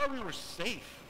thought we were safe.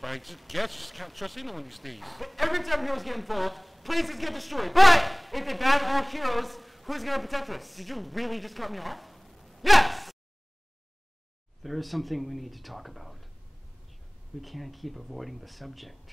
But I just guess just can't trust anyone these days. But every time heroes get involved, places get destroyed. But if they ban all heroes, who's gonna protect us? Did you really just cut me off? Yes! There is something we need to talk about. We can't keep avoiding the subject.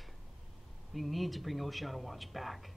We need to bring Oceania Watch back.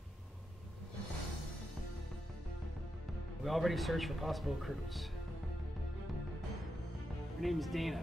We already searched for possible crews. Her name is Dana.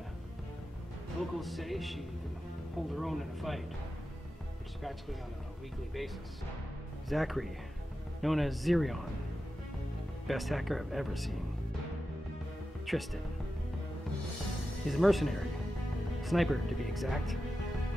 Locals say she can hold her own in a fight, which is practically on a weekly basis. Zachary, known as Zerion, best hacker I've ever seen. Tristan. He's a mercenary, sniper to be exact.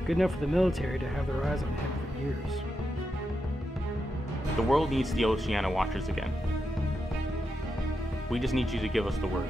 Good enough for the military to have their eyes on him for years. The world needs the Oceania Watchers again. We just need you to give us the word.